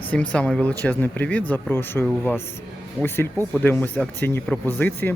Всім самий величезний привіт. Запрошую вас у сільпо. Подивимося акційні пропозиції.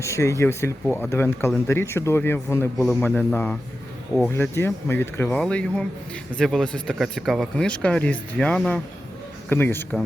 Ще є у сільпо адвент-календарі чудові. Вони були в мене на огляді. Ми відкривали його. З'явилася ось така цікава книжка, різдвяна книжка.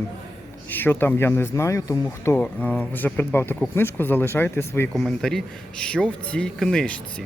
Що там, я не знаю, тому хто вже придбав таку книжку, залишайте свої коментарі, що в цій книжці.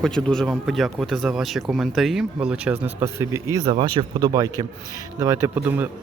Хочу дуже вам подякувати за ваші коментарі, величезне спасибі, і за ваші вподобайки. Давайте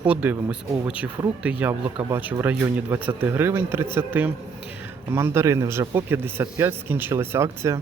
подивимось овочі, фрукти. Яблука бачу в районі 20 гривень 30. Мандарини вже по 55, скінчилася акція.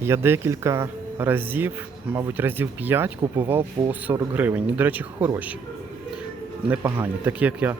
Я декілька разів, мабуть, разів 5 купував по 40 гривень. До речі, хороші. Непогані, такі як я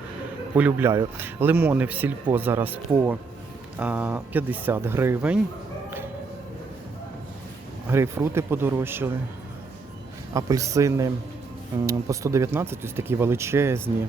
полюбляю. Лимони в сільпо зараз по 50 гривень. Грейпфрути подорожчали. Апельсини по 119, ось такі величезні.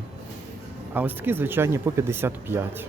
А ось такі звичайні по 55.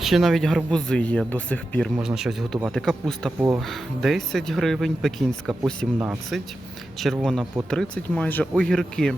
Ще навіть гарбузи є до сих пір, можна щось готувати. Капуста по 10 гривень, пекінська по 17, червона по 30 майже, огірки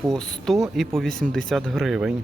по 100 і по 80 гривень.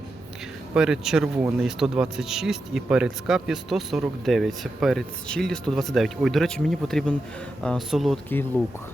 Перець червоний 126 і перець капі 149. Перець чилі 129. Ой, до речі, мені потрібен а, солодкий лук.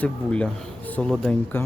Цибуля солоденька.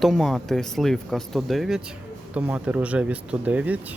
Томати сливка 109, томати рожеві 109.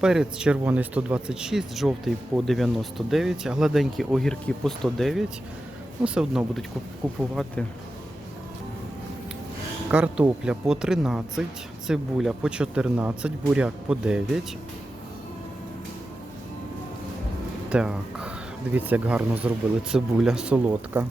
Перець червоний 126, жовтий по 99, гладенькі огірки по 109. Ну, все одно будуть купувати. Картопля по 13, цибуля по 14, буряк по 9. Так, дивіться, як гарно зробили цибуля солодка.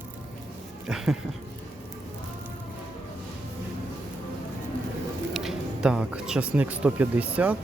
Так, часник 150,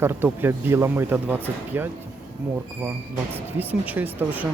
картопля біла мита 25, морква 28 чиста вже.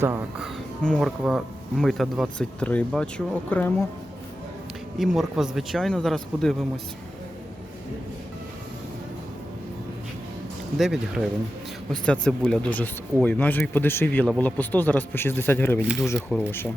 Так, морква мита 23 бачу окремо. І морква звичайна, зараз подивимось. 9 гривень. Ось ця цибуля дуже. Ой, майже і подешевіла, була по 100, зараз по 60 гривень. Дуже хороша.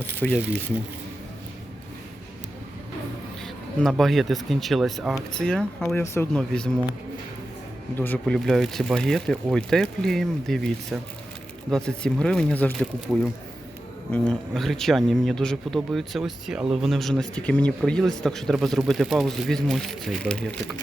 Ось цю я візьму. На багети скінчилась акція, але я все одно візьму. Дуже полюбляю ці багети. Ой, теплі, дивіться. 27 гривень я завжди купую. Гречані мені дуже подобаються ось ці, але вони вже настільки мені проїлися, так що треба зробити паузу. Візьму ось цей багетик.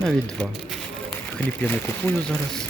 Навіть два. Хліб я не купую зараз.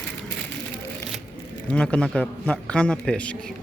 На, канака, на канапешки.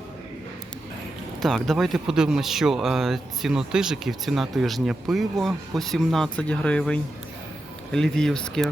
Так, давайте подивимось, що е, цінотижиків. Ціна тижня пиво по 17 гривень. Львівське.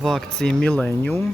В акції Millennium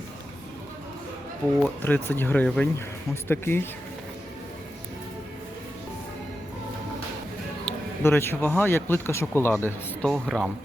по 30 гривень. Ось такий. До речі, вага як плитка шоколади 100 грам.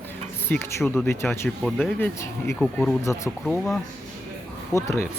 Сік чудо дитячий по 9 і кукурудза цукрова по 30.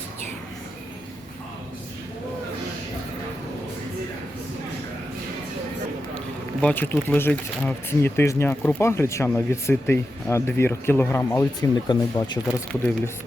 Бачу, тут лежить в ціні тижня крупа гречана відситий двір кілограм, але цінника не бачу. Зараз подивлюсь,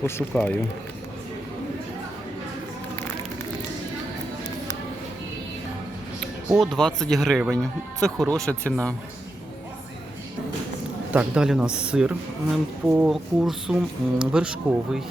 пошукаю. По 20 гривень. Це хороша ціна. Так, далі у нас сир по курсу вершковий.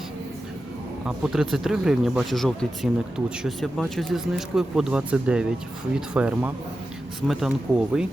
А по 33 гривні бачу жовтий цінник. Тут щось я бачу зі знижкою. По 29 від ферма. Сметанковий.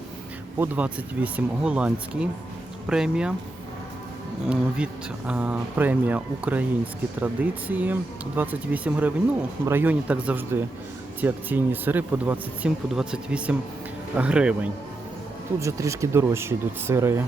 По 28 голландський премія. Від а, премія Українські традиції 28 гривень. Ну, в районі так завжди. Ці акційні сири по 27 по 28 гривень. Тут же трішки дорожчі йдуть сири.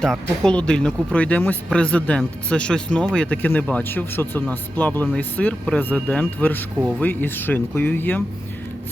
Так, по холодильнику пройдемось. Президент. Це щось нове, я таке не бачив. Що це в нас? Сплавлений сир, президент, вершковий із шинкою є.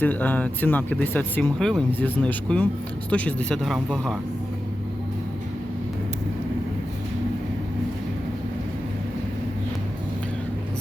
Е, Ціна 57 гривень зі знижкою, 160 грам вага.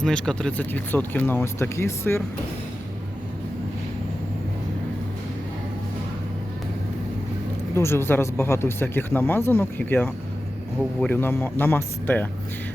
Знижка 30% на ось такий сир. Дуже зараз багато всяких намазанок, як я говорю, намасте.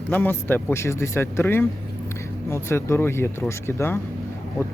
Намасте по 63. Ну, це дорогі трошки, да? От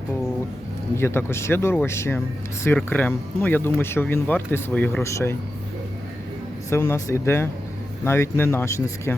є також ще дорожчі. Сир крем. Ну, я думаю, що він вартий своїх грошей. Це у нас іде навіть не нашинське.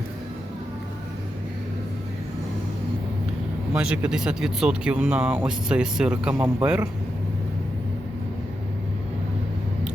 Майже 50% на ось цей сир камамбер.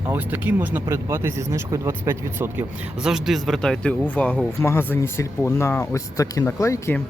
А ось такий можна придбати зі знижкою 25%. Завжди звертайте увагу в магазині Сільпо на ось такі наклейки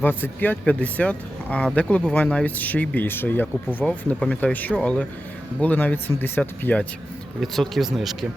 25-50, а деколи буває навіть ще й більше. Я купував, не пам'ятаю що, але були навіть 75% знижки.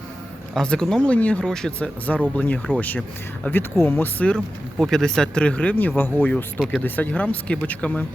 А зекономлені гроші це зароблені гроші. Від кому сир по 53 гривні вагою 150 грам з кибочками.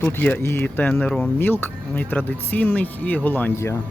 Тут є і Тенеро Мілк, і традиційний, і Голландія.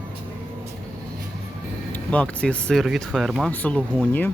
В акції сир від ферма Сологуні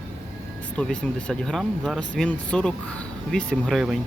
180 грам. Зараз він 48 гривень.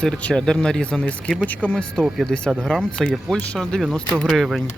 Сир чеддер нарізаний з кибочками 150 грам. Це є Польща 90 гривень.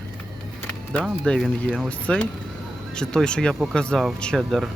Да? Де він є? Ось цей. Чи той, що я показав, чеддер?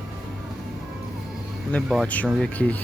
Не бачу який.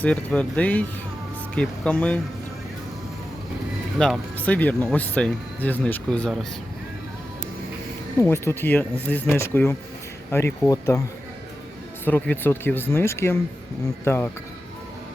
Сир твердий з кипками. Да, все вірно, ось цей зі знижкою зараз. Ну, ось тут є зі знижкою рікота. 40% знижки. Так.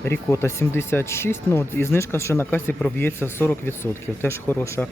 Рікота 76, ну і знижка ще на касі проб'ється 40%. Теж хороша.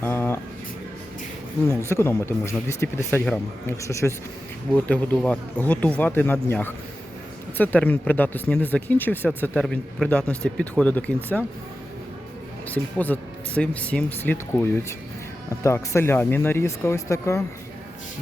А, ну, зекономити можна 250 грам, якщо щось будете годувати, готувати на днях. Це термін придатності не закінчився, це термін придатності підходить до кінця. Сільпо за цим всім слідкують. Так, салямі нарізка ось така.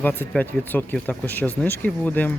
25% також ще знижки буде.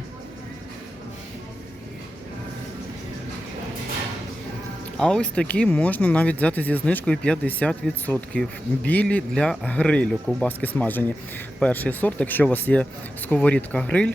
А ось такі можна навіть взяти зі знижкою 50%. Білі для грилю, ковбаски смажені. Перший сорт, якщо у вас є сковорідка гриль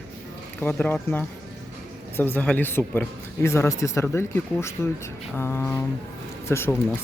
квадратна, це взагалі супер. І зараз ці сардельки коштують. Це що в нас?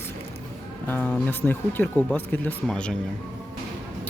М'ясний хутір, ковбаски для смаження.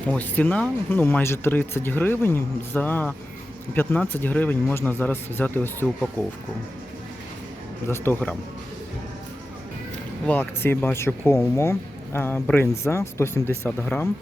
Ось ціна, ну майже 30 гривень. За 15 гривень можна зараз взяти ось цю упаковку за 100 грам. В акції бачу комо, бринза 170 грам.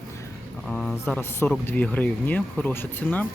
Зараз 42 гривні, хороша ціна.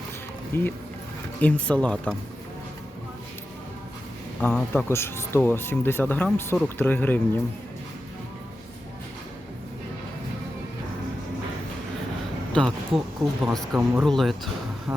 І інсалата. А також 170 грам, 43 гривні. Так, по ковбаскам рулет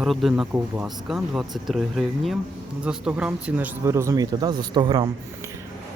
родинна ковбаска 23 гривні за 100 грам. Ціни ж ви розумієте, да? за 100 грам.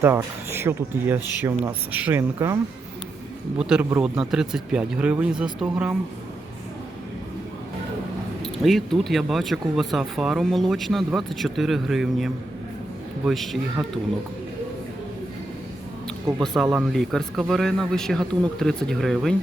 Так, що тут є ще у нас? Шинка. Бутербродна 35 гривень за 100 грам. І тут я бачу ковбаса фаро молочна 24 гривні. Вищий гатунок. Ковбаса лан лікарська варена, вищий гатунок 30 гривень.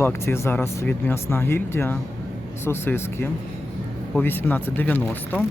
В акції зараз від м'ясна гільдія сосиски по 18,90.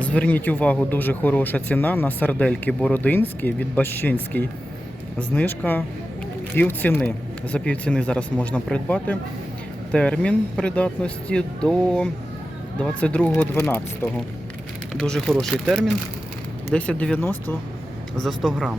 Зверніть увагу, дуже хороша ціна на сардельки бородинські від Бащинський. Знижка півціни. За півціни зараз можна придбати. Термін придатності до 22.12. Дуже хороший термін. 10,90 за 100 грам.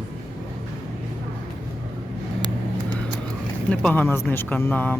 Непогана знижка на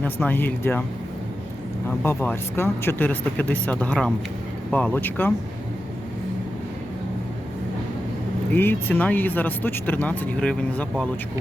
м'ясна гільдія баварська. 450 грам палочка. І ціна її зараз 114 гривень за палочку.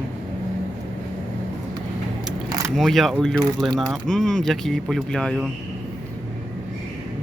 Моя улюблена. М, як її полюбляю.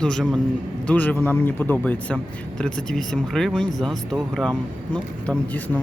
Дуже, дуже вона мені подобається. 38 гривень за 100 грам. Ну, там дійсно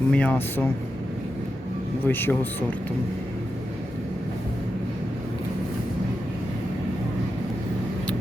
м'ясо вищого сорту.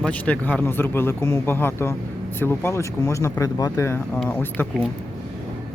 Бачите, як гарно зробили. Кому багато цілу паличку, можна придбати а, ось таку.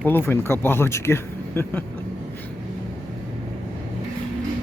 Половинка палочки.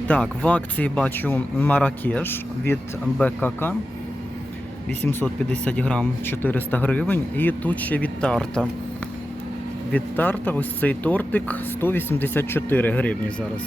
Так, в акції бачу Маракеш від БКК. 850 грам 400 гривень. І тут ще від тарта. Від тарта ось цей тортик 184 гривні зараз.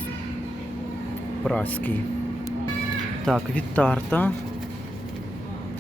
Праський. Так, від тарта.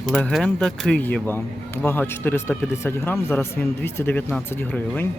Легенда Києва. Вага 450 грам, зараз він 219 гривень.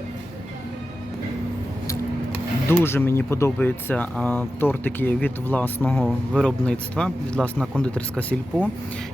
Дуже мені подобаються тортики від власного виробництва, від власна кондитерська сільпо.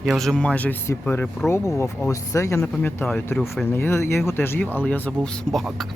Я вже майже всі перепробував. А ось це я не пам'ятаю трюфельний. Я, його теж їв, але я забув смак.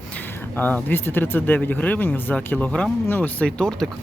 239 гривень за кілограм. Ну, ось цей тортик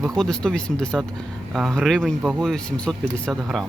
виходить 180 гривень вагою 750 грам.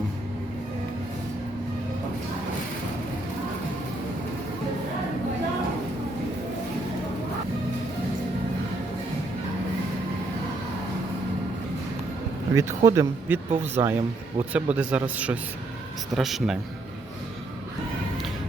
Відходимо, відповзаємо, бо це буде зараз щось страшне.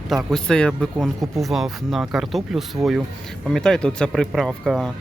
Так, ось це я бекон купував на картоплю свою. Пам'ятаєте, оця приправка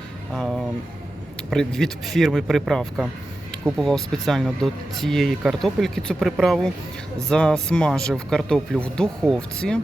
від фірми приправка. Купував спеціально до цієї картопельки цю приправу, засмажив картоплю в духовці.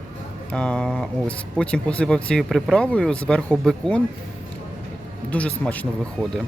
Ось, потім посипав цією приправою, зверху бекон. Дуже смачно виходить.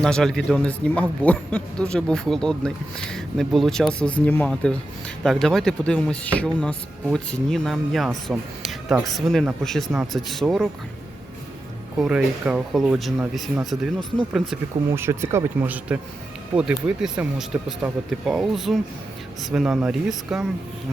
На жаль, відео не знімав, бо дуже був голодний, не було часу знімати. Так, давайте подивимось, що у нас по ціні на м'ясо. Так, свинина по 16,40. Корейка охолоджена 18,90. Ну, в принципі, кому що цікавить, можете подивитися, можете поставити паузу. Свина нарізка,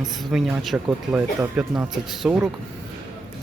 свиняча котлета 15,40.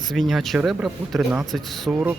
Свинячі ребра по 13,40.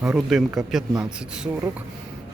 Грудинка 15,40.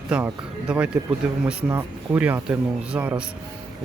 Так, давайте подивимось на курятину. Зараз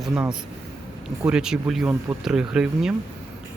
в нас курячий бульйон по 3 гривні,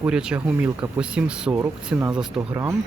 куряча гумілка по 7,40, ціна за 100 грам.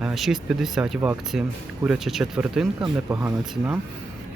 Е, 6,50 в акції куряча четвертинка, непогана ціна.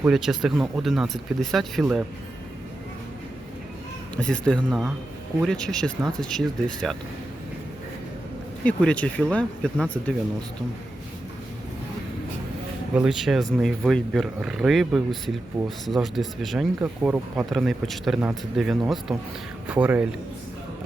Куряче стегно 11,50, філе зі стегна куряче 16,60. І куряче філе 15,90. Величезний вибір риби у сільпо, завжди свіженька, короб патраний по 14,90, форель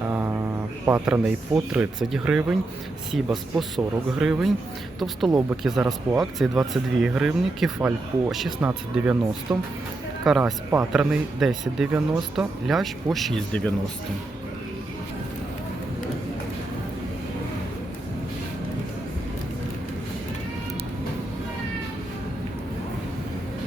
а, патраний по 30 гривень, сібас по 40 гривень, товстолобики зараз по акції 22 гривні, кефаль по 16,90, карась патраний 10,90, лящ по 6,90.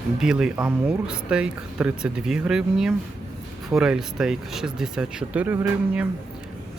Білий амур стейк 32 гривні, форель стейк 64 гривні,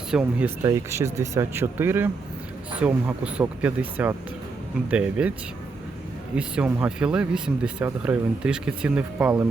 сьомгі стейк 64, сьомга кусок 59 і сьомга філе 80 гривень. Трішки ціни впали,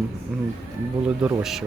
були дорожчі.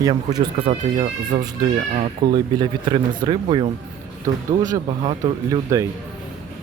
Я вам хочу сказати, я завжди, коли біля вітрини з рибою, то дуже багато людей.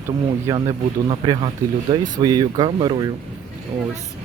Тому я не буду напрягати людей своєю камерою. Ось.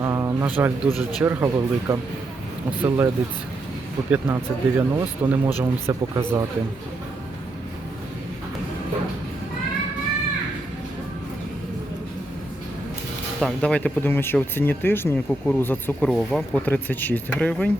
А, на жаль, дуже черга велика. Оселедець по 15,90, не можу вам все показати. Так, давайте подивимося, що в ціні тижні кукуруза цукрова по 36 гривень.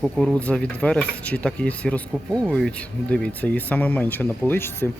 Кукурудза від Верес, чи так її всі розкуповують. Дивіться, її саме менше на поличці.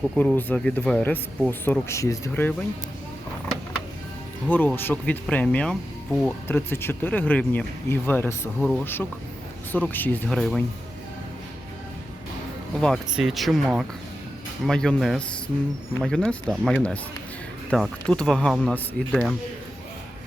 Кукуруза від Верес по 46 гривень. Горошок від премія по 34 гривні і Верес горошок 46 гривень. В акції чумак, майонез. Майонез? Так, майонез. Так, тут вага в нас іде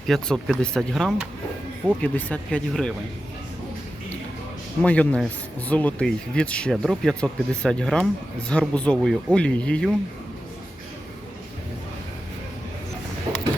550 грам по 55 гривень. Майонез золотий від щедро 550 грам з гарбузовою олією.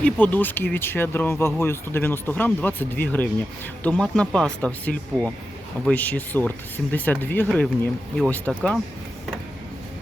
І подушки від щедро вагою 190 грам 22 гривні. Томатна паста в сільпо вищий сорт 72 гривні. І ось така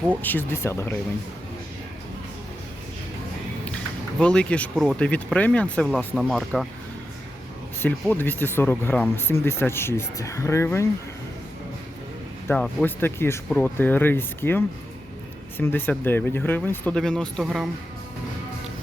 по 60 гривень. Великі шпроти від премія, це власна марка Сільпо 240 грам, 76 гривень. Так, ось такі шпроти ризькі, 79 гривень, 190 грам.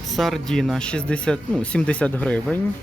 Сардіна 60, ну, 70 гривень.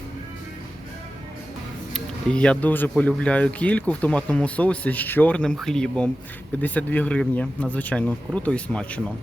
Я дуже полюбляю кільку в томатному соусі з чорним хлібом. 52 гривні. Надзвичайно круто і смачно.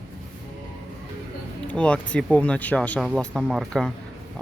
В акції повна чаша, власна марка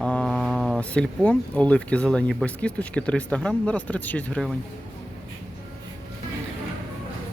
а, Сільпо. Оливки зелені без кісточки 300 грам, зараз 36 гривень.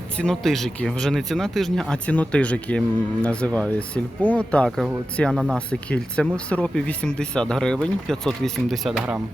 Цінотижики, вже не ціна тижня, а цінотижики називає сільпо. Так, ці ананаси кільцями в сиропі 80 гривень, 580 грам.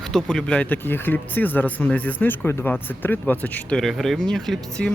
Хто полюбляє такі хлібці, зараз вони зі знижкою 23-24 гривні хлібці.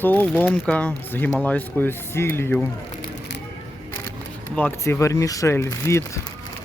Соломка з гімалайською сіллю. В акції вермішель від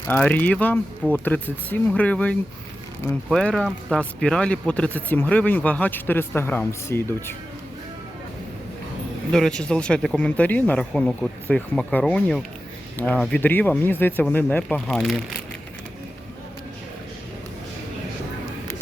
Ріва по 37 гривень. Пера та спіралі по 37 гривень, вага 400 грам всі йдуть. До речі, залишайте коментарі на рахунок цих макаронів від Ріва. Мені здається, вони непогані.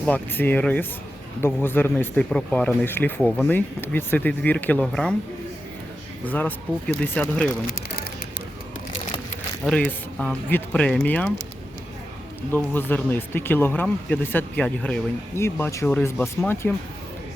В акції рис довгозернистий пропарений шліфований від ситий двір кілограм. Зараз по 50 гривень. Рис від премія довгозернистий, кілограм 55 гривень. І бачу рис басматі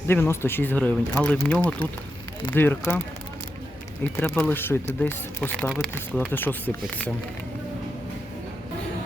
96 гривень. Але в нього тут дирка. І треба лишити десь поставити, сказати, що сипеться.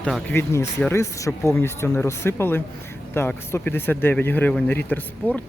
Так, відніс я рис, щоб повністю не розсипали. Так, 159 гривень Рітер Спорт.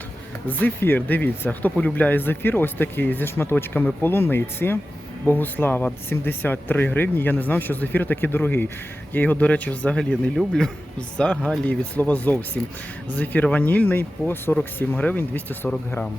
Зефір, дивіться, хто полюбляє зефір, ось такий зі шматочками полуниці. Богуслава 73 гривні. Я не знав, що зефір такий дорогий. Я його, до речі, взагалі не люблю. Взагалі, від слова зовсім. Зефір ванільний по 47 гривень 240 грам.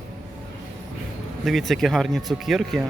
Дивіться, які гарні цукерки.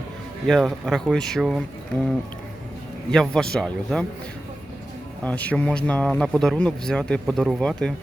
Я рахую, що я вважаю, да? що можна на подарунок взяти, подарувати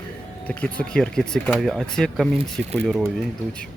такі цукерки цікаві, а ці камінці кольорові йдуть.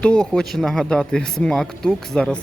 Хто хоче нагадати смак тук, зараз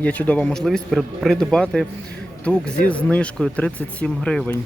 є чудова можливість придбати тук зі знижкою 37 гривень.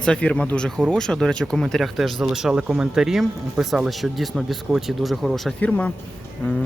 Ця фірма дуже хороша. До речі, в коментарях теж залишали коментарі. Писали, що дійсно Біскоті дуже хороша фірма.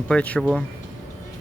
Печиво.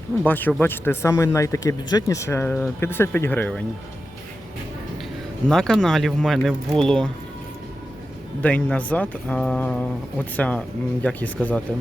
Ну, бачу, бачите, саме найтаке бюджетніше е, 55 гривень. На каналі в мене було день назад. А, оця, як їй сказати,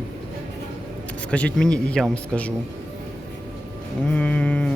скажіть мені і я вам скажу.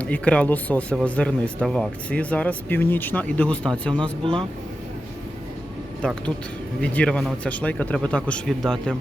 Ікра лососева зерниста в акції зараз північна і дегустація у нас була. Так, тут відірвана оця шлейка, треба також віддати.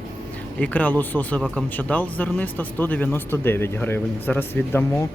Ікра лососова камчадал зерниста 199 гривень. Зараз віддамо.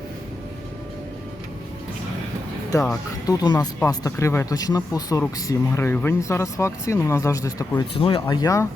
Так, тут у нас паста креветочна по 47 гривень зараз в акції. Ну, вона завжди з такою ціною. А я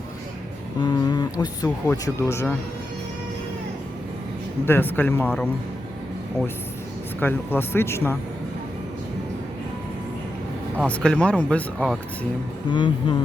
м, ось цю хочу дуже. Де з кальмаром? Ось, скаль... класична. А, з кальмаром без акції. Угу.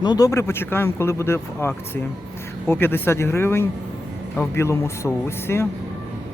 Ну добре, почекаємо, коли буде в акції. По 50 гривень в білому соусі.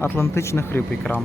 Атлантичних риб ікра.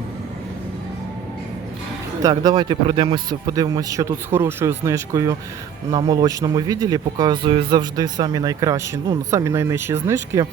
Так, давайте пройдемось, подивимось, що тут з хорошою знижкою на молочному відділі. Показую завжди самі найкращі, ну, самі найнижчі знижки.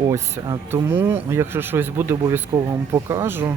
Ось, тому, якщо щось буде, обов'язково вам покажу.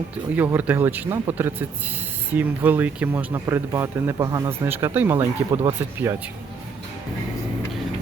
От, йогурти гличина по 37 великі можна придбати, непогана знижка, та й маленькі по 25.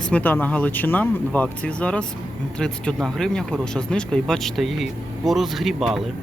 Сметана Галичина в акції зараз 31 гривня, хороша знижка, і бачите, її порозгрібали.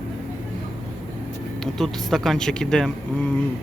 Тут стаканчик іде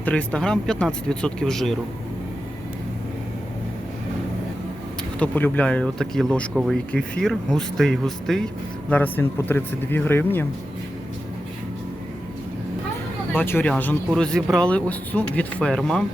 300 грам, 15% жиру. Хто полюбляє отакий ложковий кефір, густий, густий. Зараз він по 32 гривні. Бачу, ряжанку розібрали ось цю від ферма.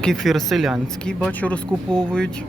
Кефір селянський, бачу, розкуповують.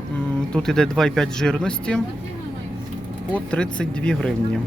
Тут іде 2,5 жирності по 32 гривні.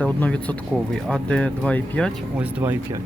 Це 1%, а де 2,5, ось 2,5.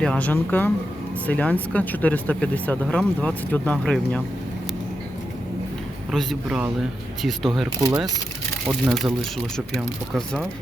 Ряжанка селянська 450 грам, 21 гривня. Розібрали тісто Геркулес. Одне залишило, щоб я вам показав.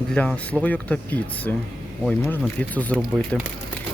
Для слойок та піци. Ой, можна піцу зробити.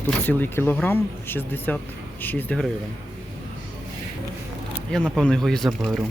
Тут цілий кілограм 66 гривень. Я напевно його і заберу.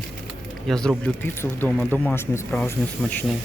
Я зроблю піцу вдома, домашню, справжню, смачну.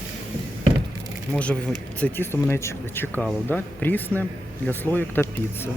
Може це тісто мене чекало, да? Прісне для слоїк та піци.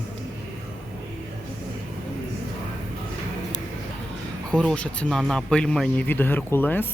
Хороша ціна на пельмені від Геркулес.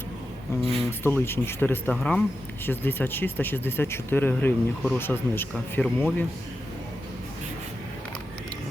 Столичні 400 грам, 66 та 64 гривні. Хороша знижка. Фірмові.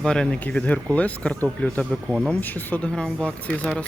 Вареники від Геркулес з картоплею та беконом 600 грам в акції зараз.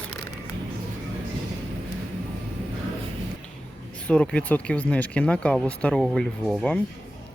40% знижки на каву старого Львова.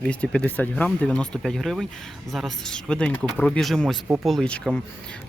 250 грам, 95 гривень. Зараз швиденько пробіжимось по поличкам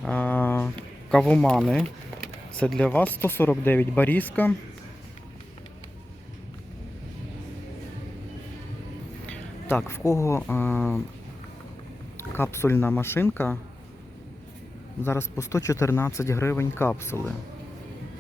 а, кавомани. Це для вас 149 баріска. Так, в кого а, капсульна машинка? Зараз по 114 гривень капсули.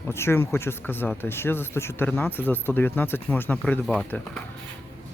От що я вам хочу сказати, ще за 114, за 119 можна придбати.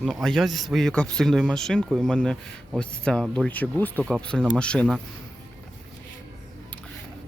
Ну, а я зі своєю капсульною машинкою, у мене ось ця Dolce Gusto капсульна машина.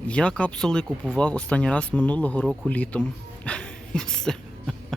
Я капсули купував останній раз минулого року літом. І все.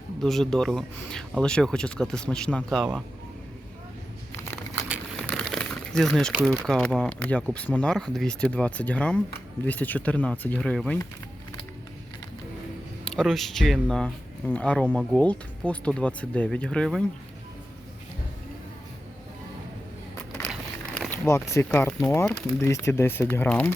Дуже дорого. Але що я хочу сказати, смачна кава. Зі знижкою кава Якобс Монарх 220 грам, 214 гривень. Розчинна Aroma Gold по 129 гривень. В акції Карт Нуар 210 грам.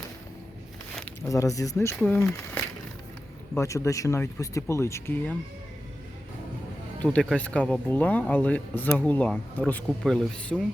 Зараз зі знижкою. Бачу, дещо навіть пусті полички є. Тут якась кава була, але загула. Розкупили всю.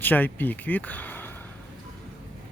Чай Піквік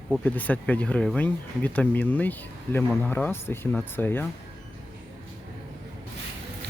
по 55 гривень. Вітамінний, лемонграс, ехінацея.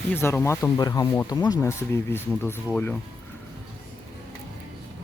І з ароматом бергамоту. Можна я собі візьму, дозволю?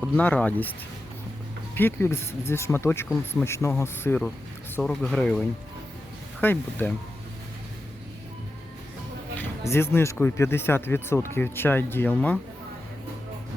Одна радість. Піквік зі шматочком смачного сиру. 40 гривень. Хай буде. Зі знижкою 50% чай Ділма.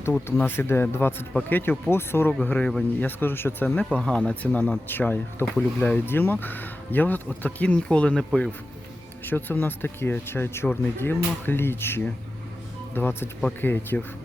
Тут у нас іде 20 пакетів по 40 гривень. Я скажу, що це непогана ціна на чай, хто полюбляє Ділма. Я от такі ніколи не пив. Що це в нас таке? Чай чорний Ділма, лічі. 20 пакетів.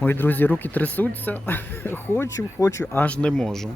Мої друзі, руки трясуться. Хочу, хочу, аж не можу.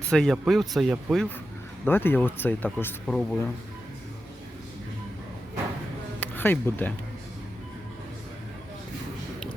Це я пив, це я пив. Давайте я оцей також спробую. Хай буде.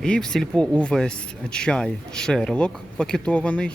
І в сільпо увесь чай Шерлок пакетований.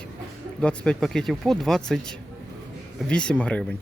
25 пакетів по 28 гривень.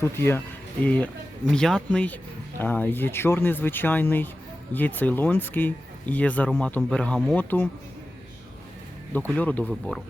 Тут є і м'ятний, є чорний звичайний, є цейлонський, є з ароматом бергамоту. До кольору до вибору.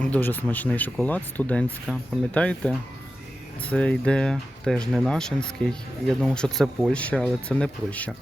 Дуже смачний шоколад студентська. Пам'ятаєте? Це йде теж не нашинський. Я думав, що це Польща, але це не Польща.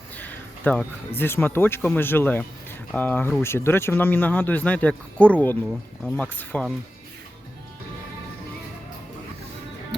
Так, зі шматочками желе а, груші. До речі, вона мені нагадує, знаєте, як корону Макс Фан.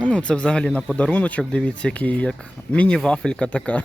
Ну, це взагалі на подаруночок, дивіться, який як міні-вафелька така.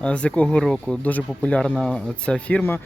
З якого року? Дуже популярна ця фірма.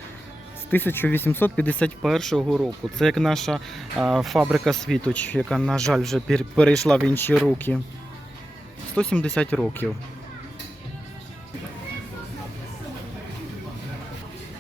З 1851 року. Це як наша фабрика Світоч, яка, на жаль, вже перейшла в інші руки. 170 років.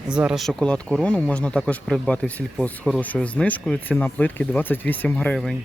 Зараз шоколад корону можна також придбати в сільпо з хорошою знижкою. Ціна плитки 28 гривень.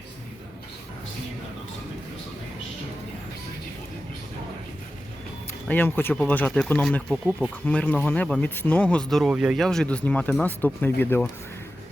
А я вам хочу побажати економних покупок, мирного неба, міцного здоров'я. Я вже йду знімати наступне відео.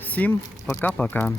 Всім пока-пока.